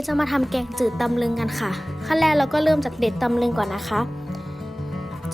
นี้จะมาทำแกงจืดตำลึงกันค่ะ ขั้นแรกเราก็เริ่มจากเด็ดตำลึงก่อนนะคะ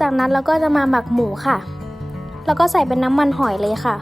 จากนั้นเราก็จะมาหมักหมูค่ะ แล้วก็ใส่เป็นน้ำมันหอยเลยค่ะ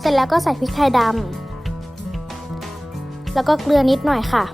เสร็จแล้วก็ใส่พริกไทยดำแล้วก็เกลือนิดหน่อยค่ะ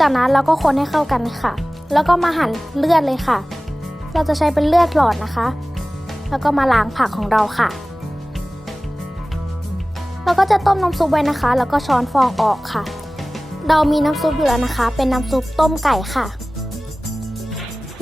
จากนั้นเราก็คนให้เข้ากันค่ะ แล้วก็มาหั่นเลือดเลยค่ะ เราจะใช้เป็นเลือดหลอดนะคะ แล้วก็มาล้างผักของเราค่ะเราก็จะต้มน้ำซุปไว้นะคะ แล้วก็ช้อนฟองออกค่ะ เรามีน้ำซุปอยู่แล้วนะคะ เป็นน้ำซุปต้มไก่ค่ะ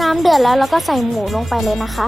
น้ำเดือดแล้วเราก็ใส่หมูลงไปเลยนะคะ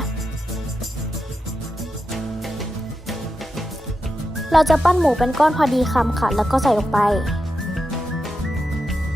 เราจะปั้นหมูเป็นก้อนพอดีคำค่ะ แล้วก็ใส่ลงไป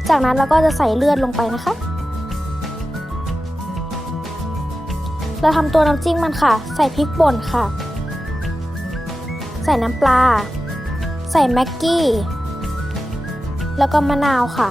จากนั้นเราก็จะใส่เลือดลงไปนะคะ เราทำตัวน้ำจิ้มมันค่ะ ใส่พริกป่นค่ะ ใส่น้ำปลา ใส่แม็กกี้ แล้วก็มะนาวค่ะ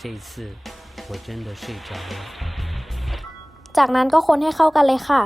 这一次我真的睡着了。 จากนั้นก็คนให้เข้ากันเลยค่ะ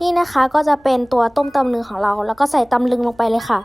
นี่นะคะก็จะเป็นตัวต้มตำลึงของเรา แล้วก็ใส่ตำลึงลงไปเลยค่ะ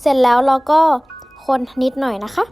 เสร็จแล้วเราก็คนนิดหน่อยนะคะ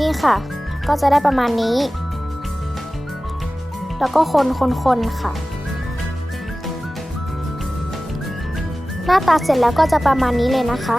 นี่ค่ะ ก็จะได้ประมาณนี้ แล้วก็คนคนคนค่ะ หน้าตาเสร็จแล้วก็จะประมาณนี้เลยนะคะ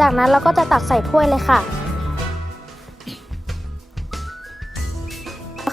จากนั้นเราก็จะตักใส่ถ้วยเลยค่ะ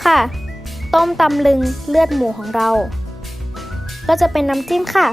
ค่ะ ต้มตำลึงเลือดหมูของเรา ก็จะเป็นน้ำจิ้มค่ะ